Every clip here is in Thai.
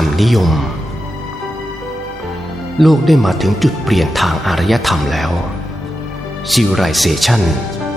คำนิยม โลกได้มาถึงจุดเปลี่ยนทางอารยธรรมแล้ว Civilization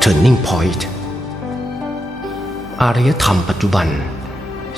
Turning Point อารยธรรมปัจจุบัน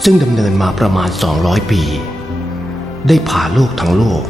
ซึ่งดำเนินมาประมาณ 200 ปี ได้พาโลกทั้งโลก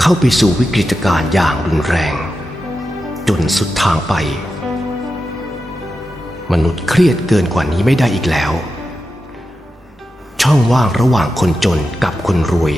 เข้าไปสู่วิกฤตการณ์อย่างรุนแรง จนสุดทางไป มนุษย์เครียดเกินกว่านี้ไม่ได้อีกแล้ว ช่องว่างระหว่างคนจนกับคนรวย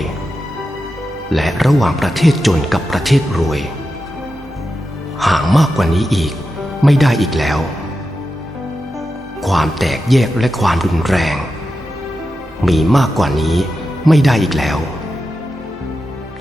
และระหว่างประเทศจนกับประเทศรวย ห่างมากกว่านี้อีกไม่ได้อีกแล้ว ความแตกแยกและความรุนแรง มีมากกว่านี้ไม่ได้อีกแล้ว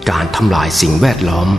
การทำลายสิ่งแวดล้อม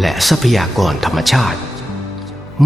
และทรัพยากรธรรมชาติ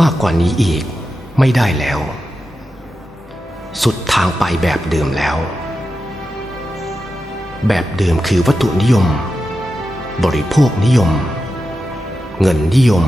มากกว่านี้อีกไม่ได้แล้ว สุดทางไปแบบเดิมแล้ว แบบเดิมคือวัตถุนิยม บริโภคนิยม เงินนิยม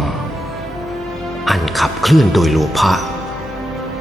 อันขับเคลื่อนโดยโลภะ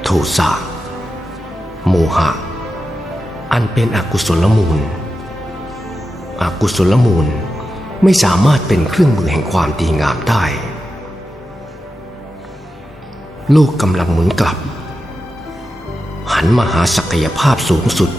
โทสะโมหะ อันเป็นอกุศลมูล อกุศลมูลไม่สามารถเป็นเครื่องมือแห่งความดีงามได้ โลกกำลังหมุนกลับ หันมาหาศักยภาพสูงสุด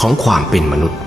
ของความเป็นมนุษย์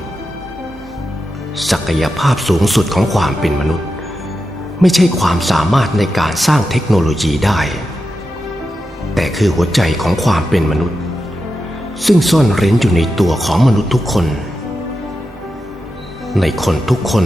ศักยภาพสูงสุดของความเป็นมนุษย์ ไม่ใช่ความสามารถในการสร้างเทคโนโลยีได้ แต่คือหัวใจของความเป็นมนุษย์ ซึ่งซ่อนเร้นอยู่ในตัวของมนุษย์ทุกคน ในคนทุกคน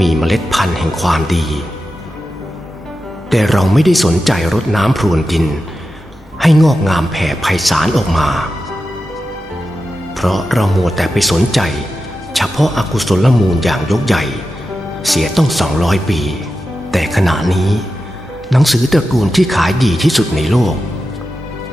มีเมล็ดพันธุ์แห่งความดี แต่เราไม่ได้สนใจรดน้ำพรวนดิน ให้งอกงามแผ่ไพศาลออกมา เพราะเรามัวแต่ไปสนใจ พาะอากุศลมูลอย่างยกใหญ่ เสียต้องสองร้อยปี แต่ขณะนี้ หนังสือตระกูลที่ขายดีที่สุดในโลก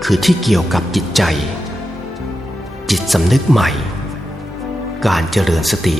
คือที่เกี่ยวกับจิตใจ จิตสำนึกใหม่ การเจริญสติ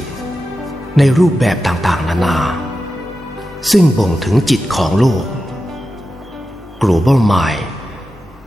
ในรูปแบบต่างๆ นานา ซึ่งบ่งถึงจิตของโลก global mind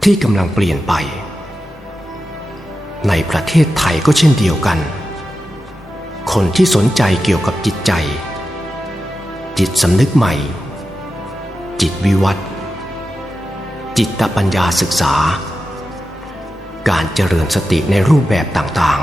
ที่กำลังเปลี่ยนไป ในประเทศไทยก็เช่นเดียวกัน คนที่สนใจเกี่ยวกับจิตใจ จิตสำนึกใหม่ จิตวิวัตรจิตปัญญาศึกษา การเจริญสติในรูปแบบต่าง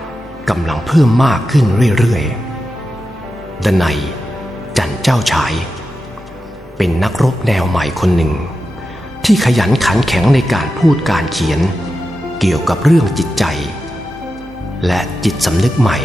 ๆกำลังเพิ่มมากขึ้นเรื่อยๆดนัยจันเจ้าชาย เป็นนักรบแนวใหม่คนหนึ่ง ที่ขยันขันแข็งในการพูดการเขียน เกี่ยวกับเรื่องจิตใจ และจิตสำนึกใหม่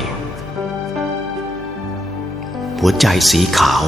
หัวใจสีขาว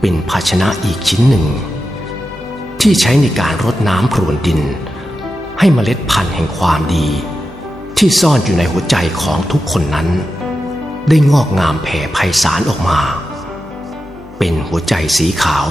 เป็นภาชนะอีกชิ้นหนึ่ง ที่ใช้ในการรดน้ำพรวนดิน ให้เมล็ดพันธุ์แห่งความดี ที่ซ่อนอยู่ในหัวใจของทุกคนนั้น ได้งอกงามแผ่ไพศาลออกมา เป็นหัวใจสีขาว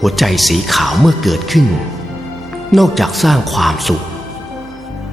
หัวใจสีขาวเมื่อเกิดขึ้น นอกจากสร้างความสุข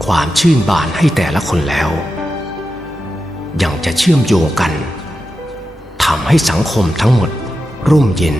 ความชื่นบานให้แต่ละคนแล้ว ยังจะเชื่อมโยงกันทำให้สังคมทั้งหมดร่มเย็น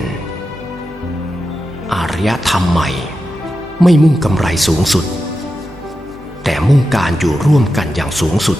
อารยธรรมใหม่ไม่มุ่งกำไรสูงสุด แต่มุ่งการอยู่ร่วมกันอย่างสูงสุด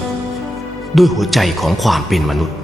ด้วยหัวใจของความเป็นมนุษย์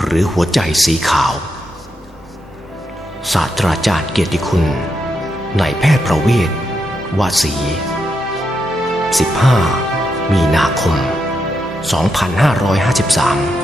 หรือหัวใจสีขาว ศาสตราจารย์เกียรติคุณนายแพทย์ประเวศวาสี 15 มีนาคม 2553